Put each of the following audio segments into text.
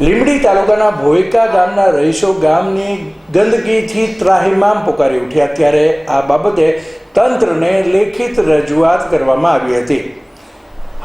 લીંબડી તાલુકાના ભોયકા ગામના રહીશો ગામની ગંદકીથી ત્રાહિમામ પોકારી ઉઠ્યા ત્યારે આ બાબતે તંત્રને લેખિત રજૂઆત કરવામાં આવી હતી.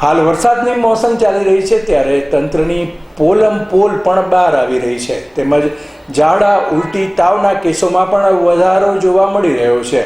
હાલ વરસાદની મોસમ ચાલી રહી છે ત્યારે તંત્રની પોલમ પોલ પણ બહાર આવી રહી છે. તેમજ ઝાડા, ઉલટી તાવના કેસોમાં પણ વધારો જોવા મળી રહ્યો છે.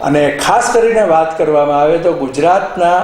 અને ખાસ કરીને વાત કરવામાં આવે તો ગુજરાતના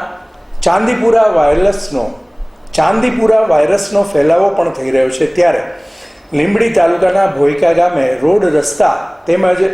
ચાંદીપુરા વાયરસનો ચાંદીપુરા વાયરસનો ફેલાવો પણ થઈ રહ્યો છે ત્યારે લીંબડી તાલુકાના ભોયકા ગામે રોડ રસ્તા તેમજ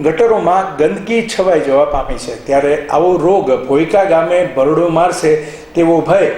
ગટરોમાં ગંદકી છવાઈ જવા પામી છે. ત્યારે આવો રોગ ભોયકા ગામે ભરડો મારશે તેવો ભય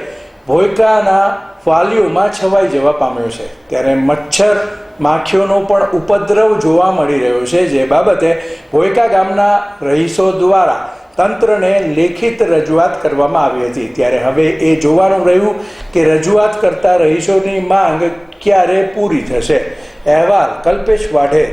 ભોયકાના વાલીઓમાં છવાઈ જવા પામ્યો છે. ત્યારે મચ્છર માખીઓનો પણ ઉપદ્રવ જોવા મળી રહ્યો છે. જે બાબતે ભોયકા ગામના રહીશો દ્વારા તંત્રને લેખિત રજૂઆત કરવામાં આવી હતી. ત્યારે હવે એ જોવાનું રહ્યું કે રજૂઆત કરતા રહીશોની માંગ ક્યારે પૂરી થશે. અહેવાલ કલ્પેશ વાઢેર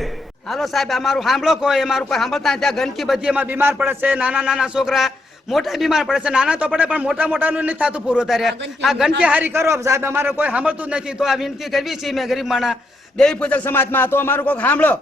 હાલો સાહેબ અમારું સાંભળો કોઈ અમારું કોઈ સાંભળતા નથી. ત્યાં ગંદકી બધી એમાં બીમાર પડે છે નાના નાના છોકરા મોટા બીમાર પડે છે. નાના તો પડે પણ મોટા મોટાનું નથી થતું પૂરું તારે આ ગંદકી હારી કરો સાહેબ અમારે કોઈ સાંભળતું નથી. તો આ વિનંતી કરવી છે મેં ગરીબ માણા દેવી પૂજક સમાજમાં તો અમારું કોઈ સાંભળો.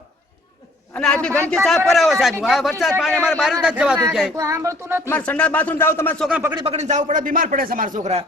અને આટલી ગંદકી સાફ કરાવો સાહેબ. આ વરસાદ પાણી અમારે બહાર જ જવાતું ક્યાંય. અમારે સંડા બાથરૂમ જાવ તમારે છોકરા પકડી પકડીને જવું પડે બીમાર પડે છે અમારા છોકરા.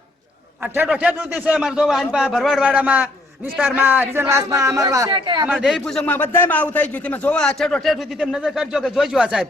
આ ઠેઠો ઠેઠ સુધી છે અમારે જોવા ભરવાડવાડામાં વિસ્તારમાં રીજનવાસમાં અમારા અમારા દેવી પૂજકમાં બધામાં આવું થઈ ગયું. તમે જોવા આ ઠેઠો ઠેઠ સુધી તમે નજર કરજો કે જોઈજો આ સાહેબ.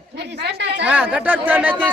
હા ગટર નથી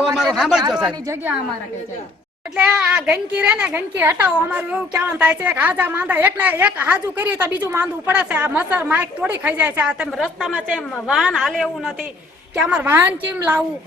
અમારું સાંભળજો સાહેબ. એટલે આ ગંદકી રે ને ગંદકી હટાવો. અમારું એવું કહેવાનું થાય છે હાજા માંદા એક ને એક હાજુ કરીએ તો બીજું માંદું પડે છે. આ મસર માઇક તોડી ખાઈ જાય છે. આ તેમ રસ્તામાં છે વાહન હાલે એવું નથી કે અમારે વાહન ચીમ લાવવું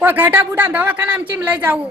કોઈ ઘાટા બુડા દવાખાના ચીમ લઈ જવું?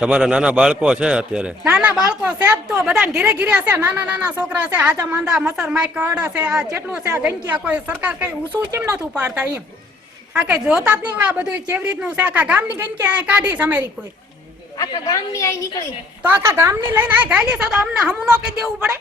તમારા નાના બાળકો છે અત્યારે? નાના બાળકો છે તો. બધા ઘીરે ઘીરે છે. નાના નાના છોકરા છે હાજા માંદા મસર માઇક કડ છે. આ જેટલું છે આ ગંદકી આ કોઈ સરકાર કઈ ઊંચું કેમ નથી ઉપાડતા એમ? આ કઈ જોતા જ નહીં હોય આ બધું. કેવી રીતનું છે? આખા ગામની ગંદકી કાઢી સમારી કોઈ. આખા ગામની આઈ નીકળી. તો આખા ગામની લઈને આઈ ગાયલી તો અમને હમું નો કહી દેવું પડે.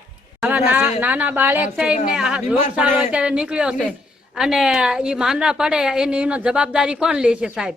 નાના બાળક છે એમને આ રોગચાળો અત્યારે નીકળ્યો છે. અને ઈ માંદા પડે એની એનો જવાબદારી કોણ લે છે સાહેબ?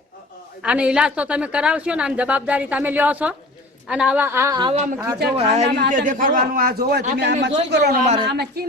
આનો ઈલાજ તો તમે કરાવશો ને આની જવાબદારી તમે લ્યો છો. અને આવા આ આ કીચડ આ દેખાડવાનું આ જોવા તમે આમાં શું કરવાનું મારે?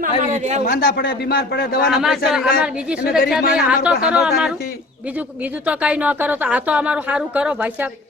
આવી રહેવું. માંદા પડે બીમાર પડે દવાના તો પૈસા નહીં બીજી સુરક્ષા નહીં આ તો કરો અમારું. બીજું બીજું તો કઈ ન કરો તો આ તો અમારું સારું કરો ભાઈ સાહેબ. આ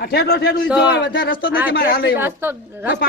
ઠેઠો ઠેઠું વધારે રસ્તો નથી મારે હાલે રસ્તો